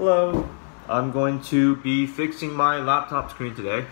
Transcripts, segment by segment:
Hello, I'm going to be fixing my laptop screen today.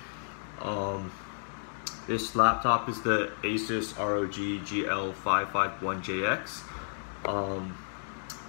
Um, this laptop is the Asus ROG GL551JX. Um,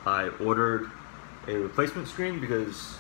I ordered a replacement screen because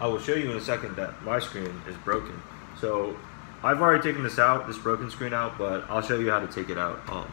I will show you in a second that my screen is broken. So I've already taken this out, this broken screen out, but I'll show you how to take it out um,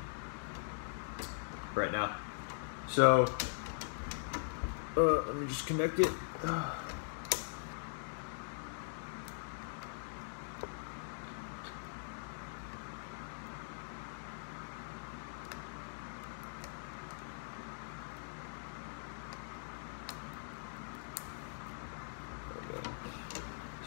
right now. So uh, let me just connect it.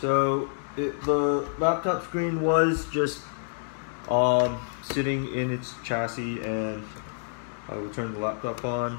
So it, the laptop screen was just um, sitting in its chassis and I will turn the laptop on.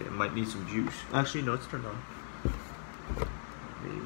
Okay, might need some juice. Actually, no, it's turned on. Maybe.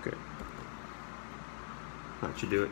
Okay. That should do it.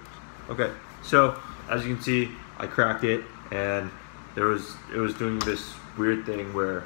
Okay, so as you can see, I cracked it, and there was it was doing this weird thing where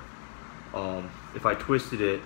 um, if I twisted it,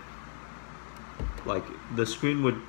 like the screen would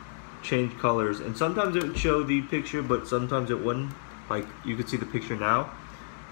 change colors, and sometimes it would show the picture, but sometimes it wouldn't. Like you could see the picture now,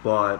but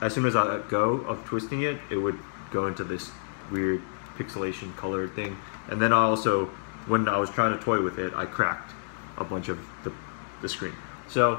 as soon as I let go of twisting it, it would go into this weird pixelation color thing. And then I also, when I was trying to toy with it, I cracked a bunch of the, the screen. So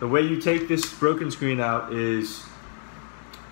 the way you take this broken screen out is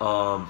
um,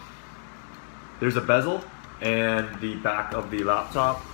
there's a bezel and the back of the laptop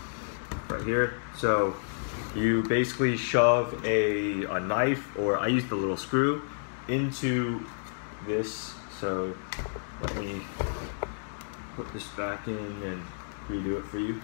right here. So you basically shove a, a knife or I use the little screw into this. So let me put this back in and redo it for you.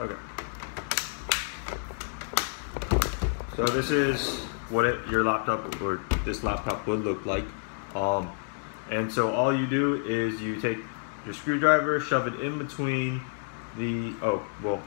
Okay. So this is what it, your laptop or this laptop would look like. Um, and so all you do is you take your screwdriver, shove it in between the, oh, well,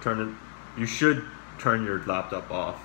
turn it, you should turn your laptop off.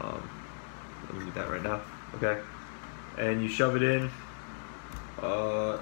Um, let me do that right now, okay? And you shove it in, uh,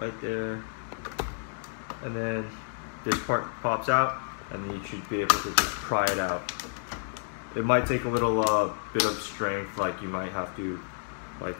right there, and then this part pops out, and then you should be able to just pry it out. It might take a little uh, bit of strength, like you might have to, like,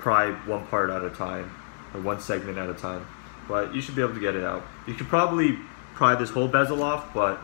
pry one part at a time, or one segment at a time, but you should be able to get it out. You could probably pry this whole bezel off, but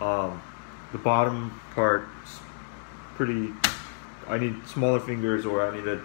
um, the bottom part's pretty, I need smaller fingers or I need to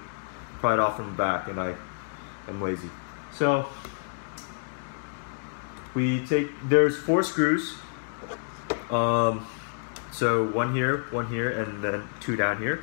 pry it off from the back and I am lazy. So we take, there's four screws. Um, so one here, one here, and then two down here.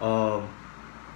Um,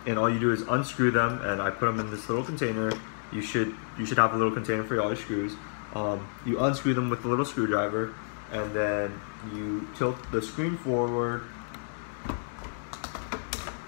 and all you do is unscrew them and I put them in this little container. You should you should have a little container for all your screws. Um, you unscrew them with a little screwdriver and then you tilt the screen forward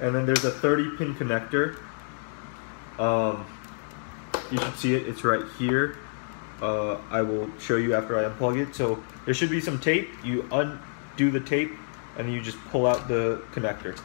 and then there's a 30 pin connector. Um, you should see it, it's right here. Uh, I will show you after I unplug it. So there should be some tape. You undo the tape and you just pull out the connector.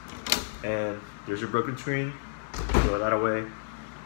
And there's your broken screen, throw that away.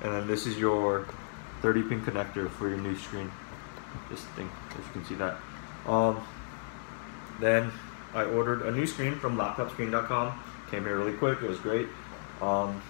And then this is your 30 pin connector for your new screen. This thing, if you can see that. Um, then I ordered a new screen from laptopscreen.com. Came here really quick, it was great. Um,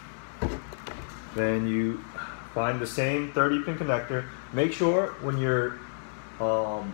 then you find the same 30 pin connector. Make sure when you're um,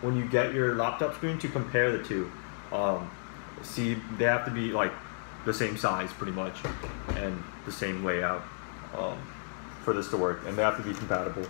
when you get your laptop screen to compare the two. Um, see, they have to be like the same size pretty much and the same layout um, for this to work and they have to be compatible.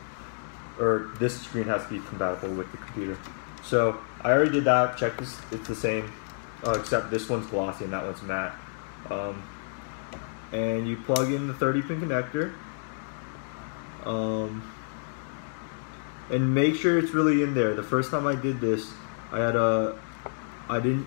Or this screen has to be compatible with the computer. So I already did that check this it's the same uh, except this one's glossy and that one's matte. Um, and you plug in the 30 pin connector. Um, and make sure it's really in there. The first time I did this I had a I didn't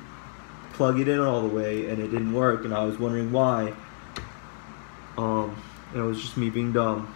plug it in all the way and it didn't work and I was wondering why. Um, and it was just me being dumb.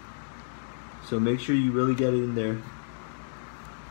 So make sure you really get it in there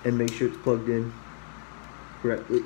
and make sure it's plugged in correctly.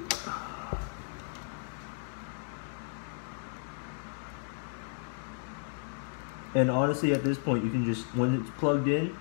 And honestly, at this point, you can just, when it's plugged in,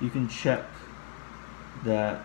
you can check that,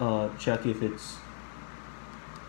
uh, check if it's,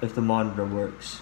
if the monitor works.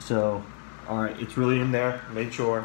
So, alright, it's really in there, make sure.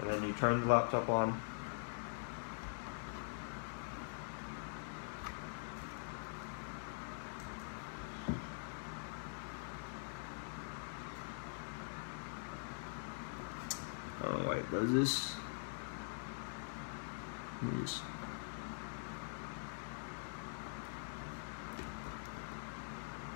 And then you turn the laptop on. Oh wait, does this? Yes.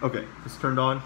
Okay, it's turned on.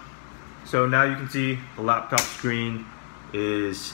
So now you can see the laptop screen is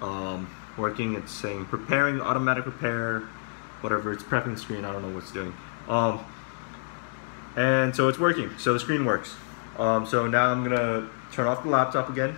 um, working. It's saying preparing automatic repair, whatever. It's prepping the screen. I don't know what's doing. Um, and so it's working. So the screen works. Um, so now I'm gonna turn off the laptop again.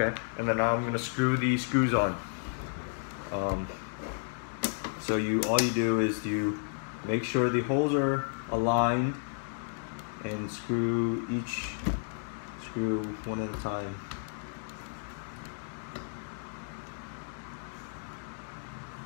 Okay, and then now I'm gonna screw the screws on. Um, so you all you do is you make sure the holes are aligned and screw each screw one at a time.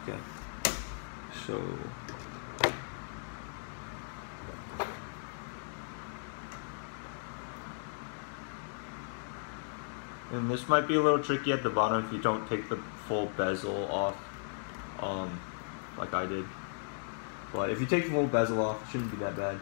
Okay, so And this might be a little tricky at the bottom if you don't take the full bezel off, um, like I did. But if you take the full bezel off, it shouldn't be that bad.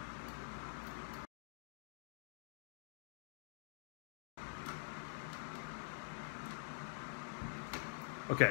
Okay,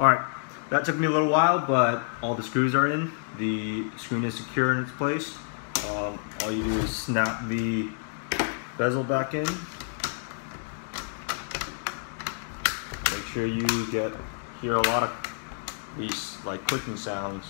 alright, that took me a little while, but all the screws are in. The screen is secure in its place. Um, all you do is snap the bezel back in sure you get hear a lot of these like clicking sounds.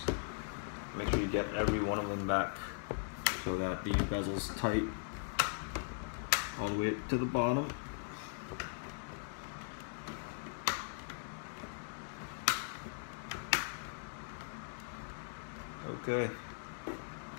Make sure you get every one of them back so that the bezel's tight all the way to the bottom. Okay,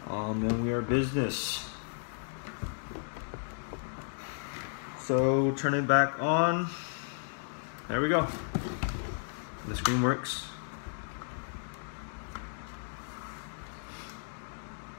um, then we are business. So turn it back on. There we go. The screen works.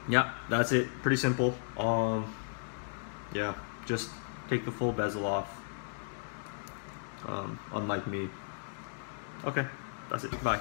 Yeah, that's it. Pretty simple. Um, yeah, just take the full bezel off. Um, unlike me. Okay, that's it. Bye.